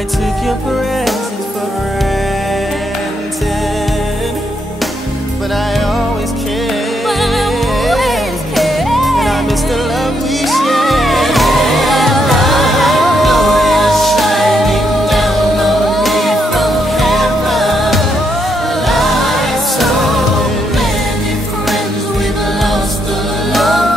I took your presence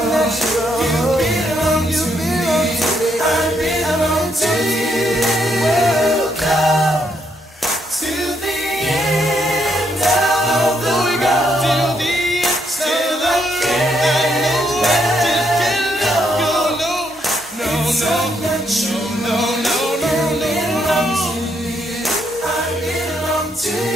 unnatural.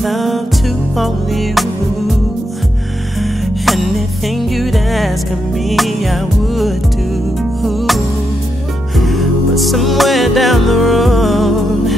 love to only you. Anything you'd ask of me, I would do. But somewhere down the road,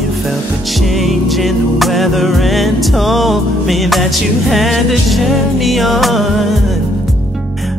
you felt the change in the weather and told me that you had a journey on.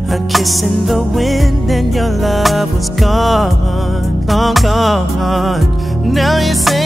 A kiss in the wind and your love was gone, long gone. Now you say.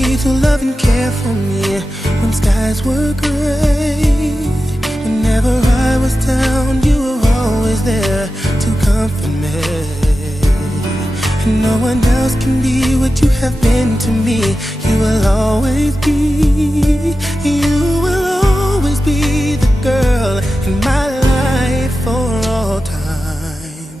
you have been to me You will always be You will always be the girl in my life for all time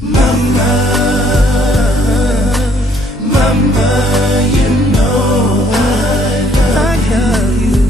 Mama Mama, you know I love you.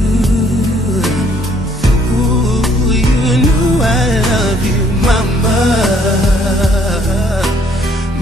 Ooh, you knew I love you, Mama.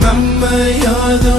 Mama, you're the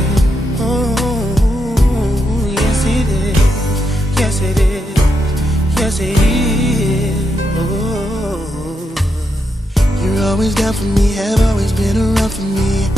always down for me, have always been around for me,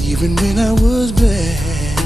even when I was bad.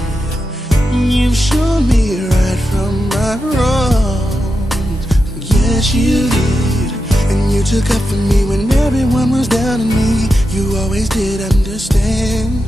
You've shown me right from my wrongs. Yes, you did. And you took up for me when everyone was down on me. You always did understand.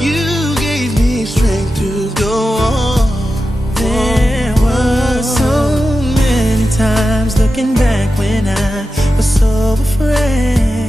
You gave me strength to go on. There were so many times looking back when I was so afraid.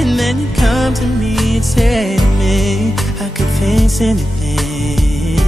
And then you come to me and say to me I could fix anything.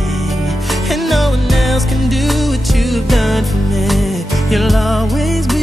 And no one else can do what you've done for me. You'll always be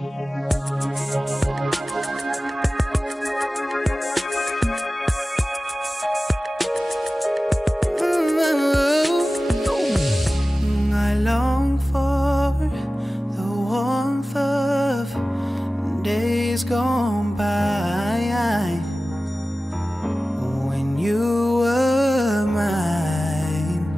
Música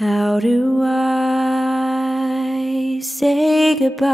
How do I say goodbye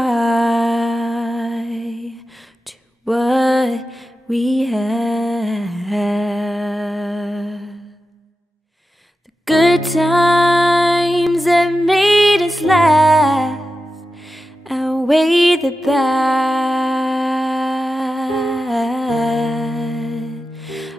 to what we have? The good times that made us laugh outweigh the bad.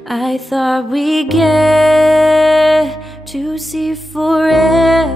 I thought we'd get to see forever,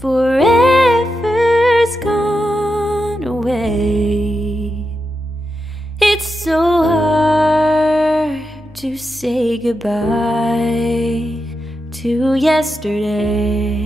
forever's gone away. It's so hard to say goodbye to yesterday.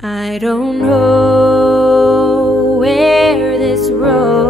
I don't know where this road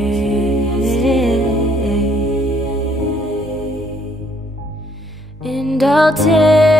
I'll take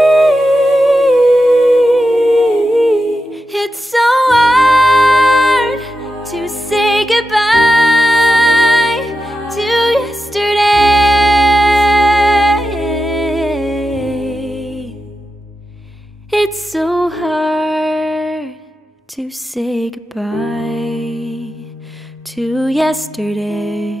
yesterday.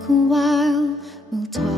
Walk a while, we'll talk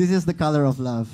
This is the color of love.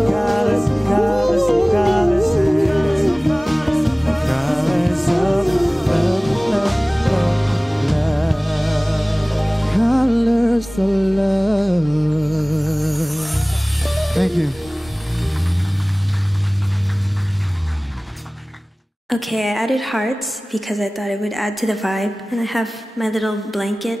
because I thought it would add to the vibe. And I have my little blanket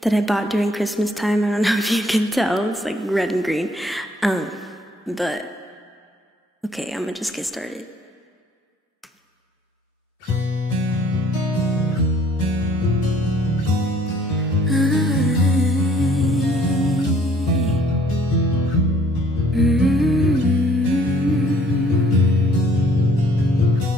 that I bought during Christmas time. I don't know if you can tell, it's like red and green. Um, but okay, I'm gonna just get started.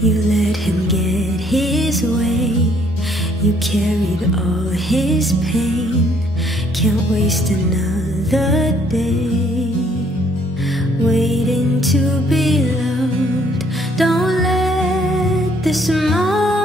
You let him get his way. You carried all his pain. Can't waste another day. Waiting to be loved. Don't let this moment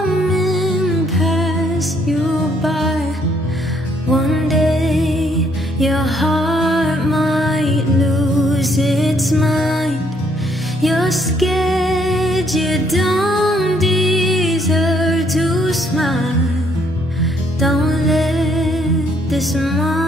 this morning.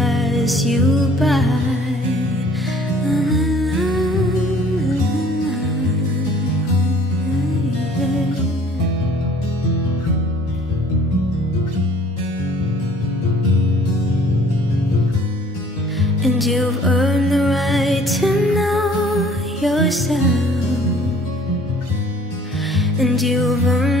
you've mm.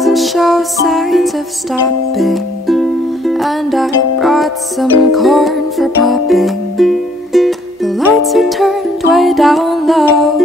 doesn't show signs of stopping. And I brought some corn for popping. The lights are turned way down low.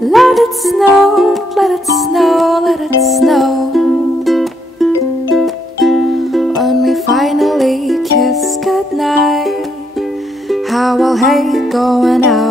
Let it snow, let it snow, let it snow. When we finally kiss goodnight, how I'll hate going out.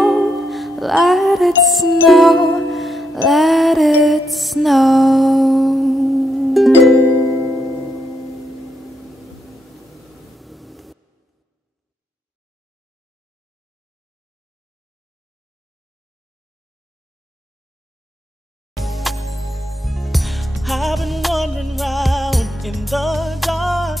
dark,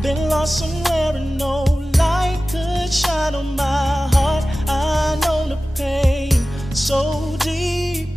been lost somewhere and no light could shine on my heart. I know the pain so deep,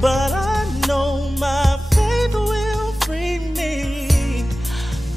but I know my faith will free me.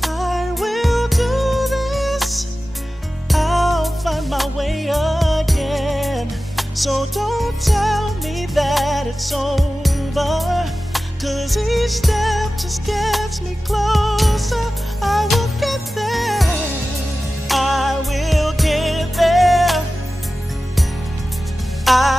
I will do this, I'll find my way again. So don't tell me that it's over, cause each step just gets me close. I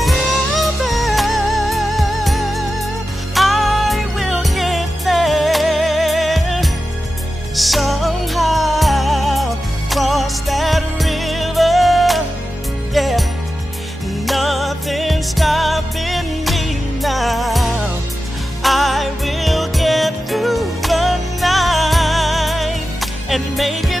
and make it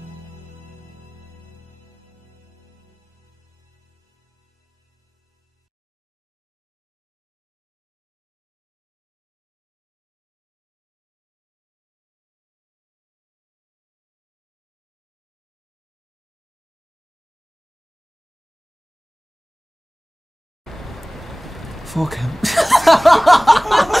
Four count.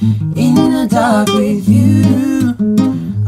in the dark with you.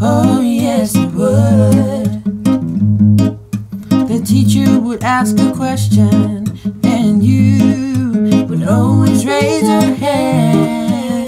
Oh, yes, it would. The teacher would ask a question, and you would always raise your hand.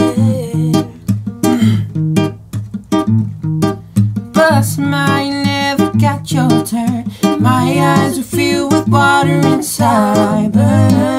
But my never got your turn. My eyes were filled with water and.